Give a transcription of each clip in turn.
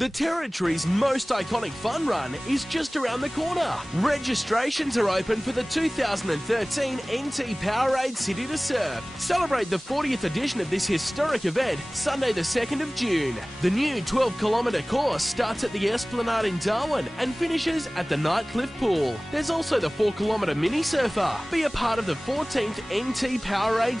The Territory's most iconic fun run is just around the corner. Registrations are open for the 2013 NT Powerade City to Surf. Celebrate the 40th edition of this historic event Sunday the 2nd of June. The new 12 kilometre course starts at the Esplanade in Darwin and finishes at the Nightcliff Pool. There's also the 4 kilometre mini surfer. Be a part of the 14th NT Powerade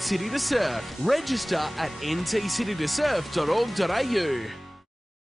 City to Surf. Register at ntcitytosurf.org.au.